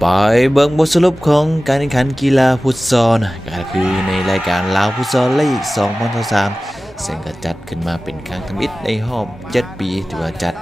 ไปเบิ่งบทสรุปของการแข่งขันกีฬาฟุตซอลก็คือในรายการลาวฟุตซอลลีก 2023ซึ่งก็จัดขึ้นมาเป็นครั้งทมิตในรอบ 7 ปีถือว่าจัด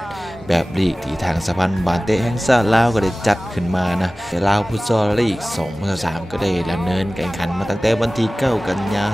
แบบลีกที่ทางสะพานบานเตะแห่งซาลาวก็ได้จัดขึ้นมานะลาวฟุตซอลลีก2023ก็ได้ดำเนินการแข่งขันมาตั้งแต่วันที่ 9 กันยายน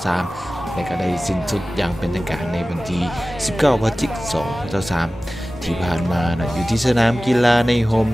2023และก็ได้สิ้นสุดอย่างเป็นทางการในวันที่ 19พฤศจิกายน2023ที่ผ่านมานะอยู่ที่สนามกีฬาในโฮม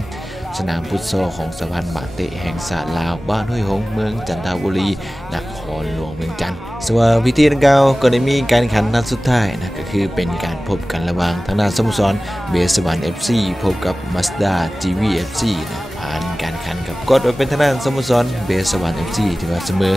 สนามฟุตซอลของสะพานบาเตะแห่งสาลาวบ้านห้วยหงเมืองจันทบุรีนครหลวงเมืองจันทร์ส่วนพิธีดังกล่าวก็ได้มีการแข่งขันนัดสุดท้ายนะก็คือเป็นการพบกันระหว่างทางด้านสโมสรเบสวันเอฟซีพบกับมาสด้าจีวีเอฟซีนะผ่านการแข่งขันกับกดไปเป็นทางด้านสโมสรเบสวันเอฟซีที่ว่าเสมอ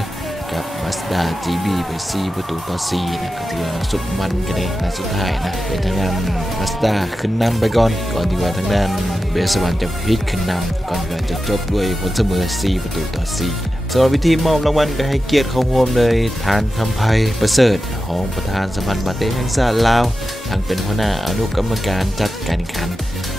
กับ Mazda GB ไป4ประตูต่อ4นะก็ถือว่าสุดมันกันเลยนะสุดท้ายนะเป็นทางด้านมาสดาขึ้นนำไปก่อน ก่อนที่ว่าทางด้านเบสวันจะพลิกขึ้นนำก่อนที่จะจบด้วยผลเสมอ 4 ประตูต่อ4นะ สำหรับวิธีมอบรางวัลก็ให้เกียรติเข้าร่วมเลยทานคำไพประเสริฐของประธานสมันบาเต้แห่งชาติลาวทางเป็นหัวหน้าอนุกรรมการจัดการแข่งขัน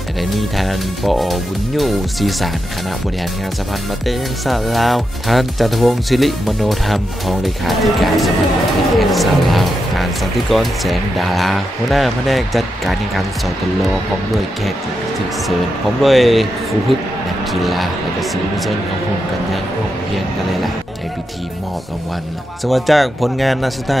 และก็มีทานปอบุญยูศรีสารคณะบริหารงานสพานมาเต้แห่งชาติลาวท่านจันทวงศ์ศิริมโนธรรมรองเลขาธิการสะพานมาเต้แห่งชาติลาวท่าน สันติกรแสงดาราหัวหน้าแผนกจัดการแข่งขันสตลพร้อมด้วยแขกที่เชิญพร้อมด้วยครูพึกนักกีฬาและก็สื่อมวลชนของผมกันยังพร้อมเพียงกันเลยล่ะในพิธีมอบรางวัลสวัสจากผลงานนัดสุดท้า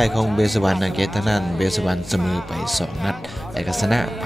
ยของเบสวันนาเกตนั้นเบสวันเสมอไป 2 นัด และก็ชนะไป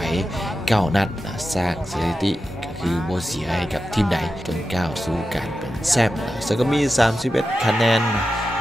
9นัดนะสร้างสถิติก็คือโบเสียให้กับทีมใดจนก้าวสู่การเป็นแซมนะซึ่งก็มี 31 คะแนนน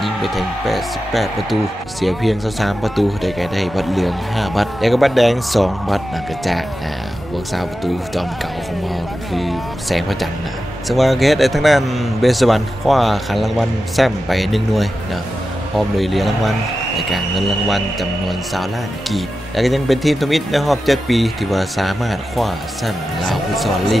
ยิงไปถึง 88 ประตู เสียเพียง3ประตู ได้แก่ได้บัตรเหลือง 5 บัตรและก็บัตรแดง 2 บัตรนะกระจากนะบวกซาวประตูจอมเก่าของเราคือแสงพระจันทร์นะซึ่งว่าเกตในทั้งนั้นเบสวันคว้าขันรางวัลแซมไปหนึ่งหน่วยนะพร้อมด้วยเหรียญรางวัลในการเงินรางวัลจำนวนสาวล้านกีบ และก็ยังเป็นทีมทมิตในรอบ 7 ปี ที่ว่าสามารถคว้าแซมลาวฟุตซอลลี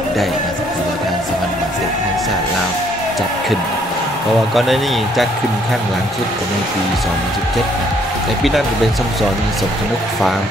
กได้นะที่ว่าทางสมันบาเซตแห่งชาติลาวจัดขึ้น เพราะว่าก่อนหน้านี้จัดขึ้นข้างหลังสุดก็ในปี 2017นะในปีนั้นก็เป็นสโมสรสมสนุกฟาร์ม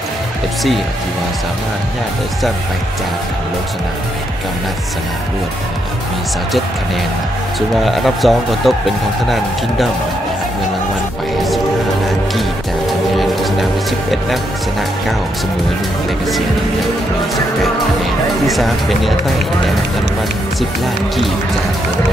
FC นะที่ว่าสามารถย่าได้แซมไปจากการลงสนามเก้านัดสนามรวดนะครับมี27คะแนนนะส่วนว่าอันดับ2ก็ตกเป็นของทางด้านคิงดอมนะครับเงินรางวัลไป15ล้านกีจากผลงานลงสนามไป11นัดชนะ 9 เสมอ1และก็เสีย1นัดมี18คะแนนที่3เป็นเนื้อใต้ได้รับรางวัล10ล้านกีจากผลงาน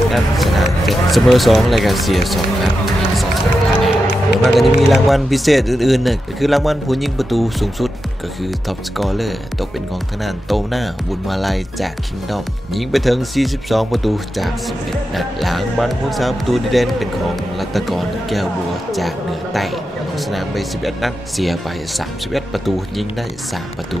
11นัดชนะ7เสมอ2และก็เสีย2นัดมี23คะแนนเดี๋ยวมาก็จะมีรางวัลพิเศษอื่นๆนะก็คือรางวัลผู้ยิงประตูสูงสุดก็คือท็อปสกอร์เลอร์ตกเป็นของทางด้านโตหน้าบุญมาลัยจากคิงดอมยิงไปถึง 42 ประตูจาก 11 นัดหลังบันผู้สาวประตูดีเด่นเป็นของรัตกรแก้วบัวจากเหนือใต้ลงสนามไป 11 นัดเสียไป 31 ประตูยิงได้ 3 ประตู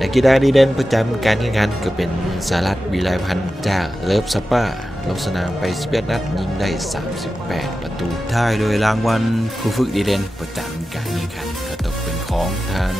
นักกีฬาดีเด่นประจำการแข่งขันก็เป็นสารัตวิไลพันธ์จากเลิฟสปา ลงสนามไป 11 นัดยิงได้ 38 ประตูท้ายโดยรางวัลครูฝึกดีเด่นประจำการแข่งขันก็ตกเป็นของทาง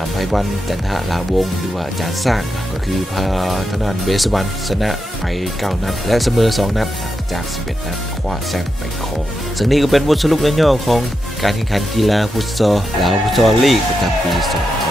อภัยวันจันทะลาวงหรือว่าอาจารย์สร้างก็คือพาทางด้านเบสวันชนะไป 9 นัด และเสมอ 2 นัดจาก 11 นัดคว้าแซมไปครองซึ่งนี่ก็เป็นบทสรุปย่อๆของการแข่งขันกีฬาฟุตซอลลาวฟุตซอลลีกประจำปี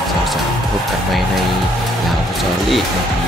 2023 พบกันใหม่ในลาวฟุตซอลลีกในปี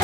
2024